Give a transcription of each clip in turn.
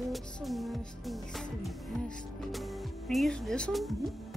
it's so nasty, so nasty. I use this one? Mm -hmm.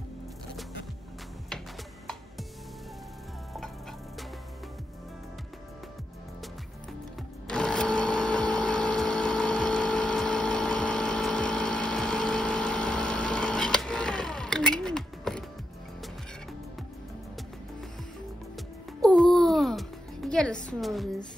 You gotta smell this.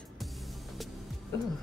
Ugh.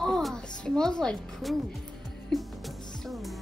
Oh, smells like poop. So nasty.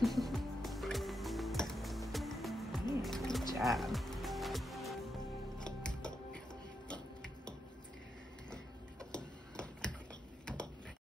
Yeah, good job.